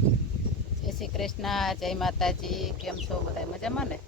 જય શ્રી કૃષ્ણ, જય માતાજી, કેમ છો? બધા મજામાં ને?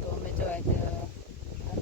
તો અમે જો આજે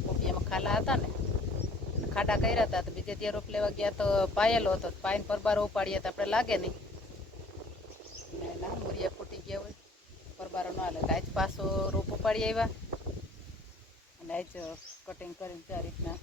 કોપિયામાં ખાલા હતા ને ખાડા કર્યા હતા, તો બીજે ત્યાં રોપ લેવા ગયા તો પાયેલો હતો પાઈને પરબારો ઉપાડીએ તો આપણે લાગે નહીં. ને, મૂરિયા ફૂટી ગયા હોય, પરબારો ન હાલે. આજ પાછો રોપ ઉપાડી આવ્યા. અને આજ કટિંગ કરીને આ રીતના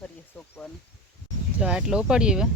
કરીએ સોંપવાનું. જો આટલો ઉપાડી આવ્યા.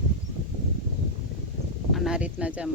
આ રીતના જ આમ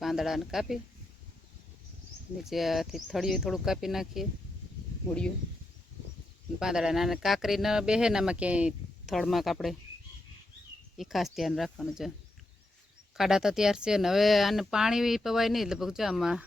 પાંદડાને કાપી નીચેથી થળિયું થોડુંક કાપી નાખીએ, મૂળિયું. પાંદડાને અને કાંકરી ન બેહે ને આમાં ક્યાંય થળમાં આપણે એ ખાસ ધ્યાન રાખવાનું છે. ખાડા તો તૈયાર છે ને હવે આને પાણી પવાય નહીં, લગભગ જો આમાં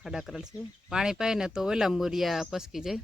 ખાડા કરેલ છે. પાણી પાય ને તો ઓલા મૂરિયા પસકી જાય,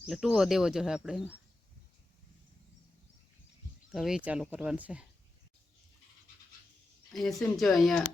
એટલે ટૂવો દેવો જોઈએ આપણે એમાં. તો હવે એ ચાલુ કરવાનું છે. અહીંયા છે ને જો અહીંયા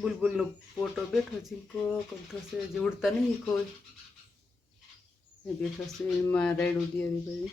બુલબુલનો ફોટો બેઠો છે કોક થશે જે ઉડતા નહીં કોઈ. બેઠો છે એમાં રાયડું દે આવી બધી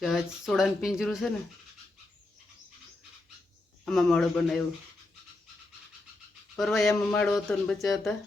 જહાજ સોડાનું પિંજરું છે ને, આમાં માળો બનાવ્યો. પરવાય આમાં માળો હતો ને બચ્ચા હતા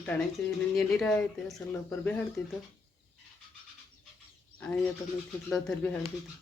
ટાણે જઈને નેલી રાય તે અસલ ઉપર બેહાડતી તો. અહીંયા તો નથી એટલો અધર બેહાડતી તો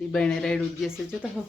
એ બાયણે રાયડું દે છે જોતા હો.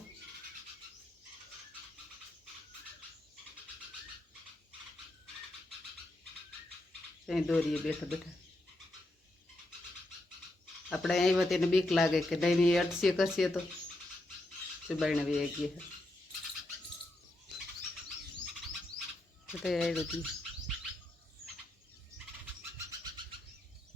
ત્યાં દોરીએ બેઠા બેઠા. આપણે વખતે એને બીક લાગે કે નહીં અટસીએ કરશે તો. સુબાઈને વે ગયા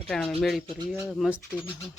અટાણે અમે મેળી પર મસ્તી ન હોય.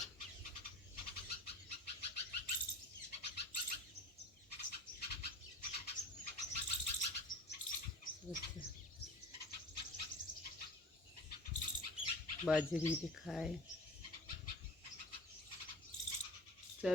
બાજરી દેખાય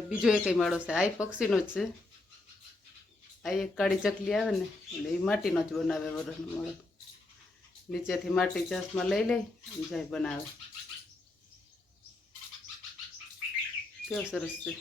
બીજો એક માળો છે. આ પક્ષીનો જ છે. આ એક કાળી ચકલી આવે ને એટલે એ માટીનો જ બનાવે વરસનો માળો. નીચેથી માટી ચસમાં લઈ લે જાય બનાવે. કેવો સરસ છે.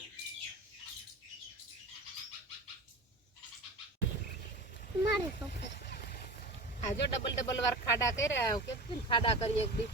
આ જો ડબલ ડબલ વાર ખાડા કર્યા કે ખાડા કરી એક દી?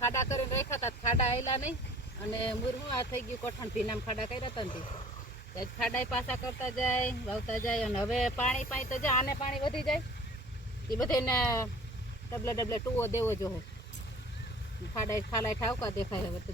ખાડા કરીને રાખ્યા હતા ખાડા આવેલા નહીં. અને મુરમું આ થઈ ગયું કોઠણ ભીનામ ખાડા કર્યા હતા ને ખાડાય પાછા કરતા જાય વાવતા જાય અને હવે પાણી પાણી તો જાય આને પાણી વધી જાય. એ બધાને ડબલે ડબલે ટૂવો દેવો જો ખાડા ખાલાય ઠાવકા દેખાય હવે તો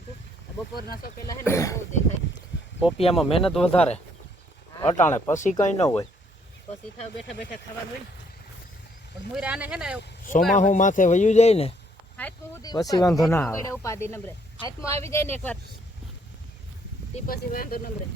બપોરના સો પેલા હે ને બહુ દેખાય. પોપિયામાં મહેનત વધારે. અટાણે પછી કઈ ન હોય. પછી બેઠા બેઠા ખાવાનું હોય પણ મુયરાને હે ને સોમાહુ માથે વયું જાય ને પછી વાંધો ના આવે. ઉપાધિ નંબરે હાથમાં આવી જાય ને એકવાર. તે પછી વાંધો નંબરે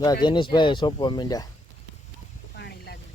જા જેનિશભાઈ સોંપવા મીંડ્યા. પાણી લાગે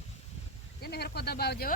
જેને હરખો દબાવજો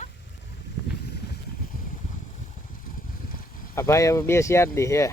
આ ભાઈ હવે બે ચાર દી હે.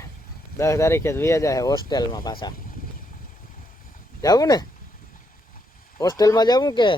દસ તારીખે જ વ્યા જાય હોસ્ટેલમાં પાછા. જાવું ને? હોસ્ટેલમાં જવું કે?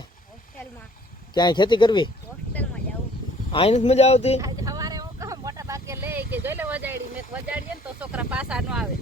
ક્યાંય ખેતી કરવી? હોસ્ટેલમાં જાવું. આઈ નથી મજા આવતી આજે સવારે હું કહું મોટા બાકે લે કે જોઈ લે વજાડી મેં વજાડીએ ને તો છોકરા પાછા ન આવે.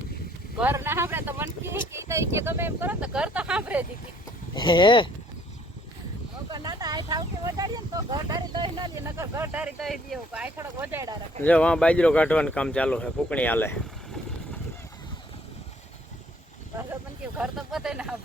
ઘર ના સાંભળે તો મને કે એ કે ગમે એમ કરો તો ઘર તો સાંભળે જ હે? બાજરો કાઢવાનું કામ ચાલુ છે ફૂકણી હાલે. ઘર ના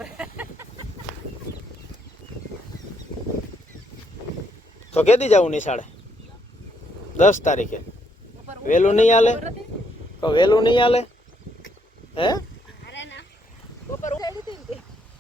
તો કેદી જવું નિશાળે? દસ તારીખે. વહેલું નહીં હાલે? તો વહેલું નહીં હાલે? હે?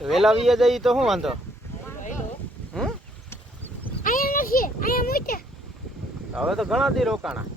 વેલા વીએ જઈએ તો શું વાંધો. હવે તો ઘણા દી રોકાણા.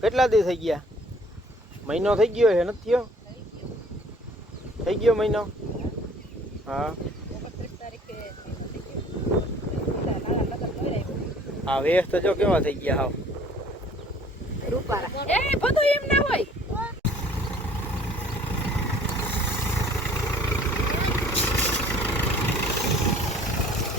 કેટલા દી થઈ ગયા? મહિનો થઈ ગયો છે, નથી થયો? થઈ ગયો મહિનો? હા. હા તો જો કેવા થઈ ગયા હાવ.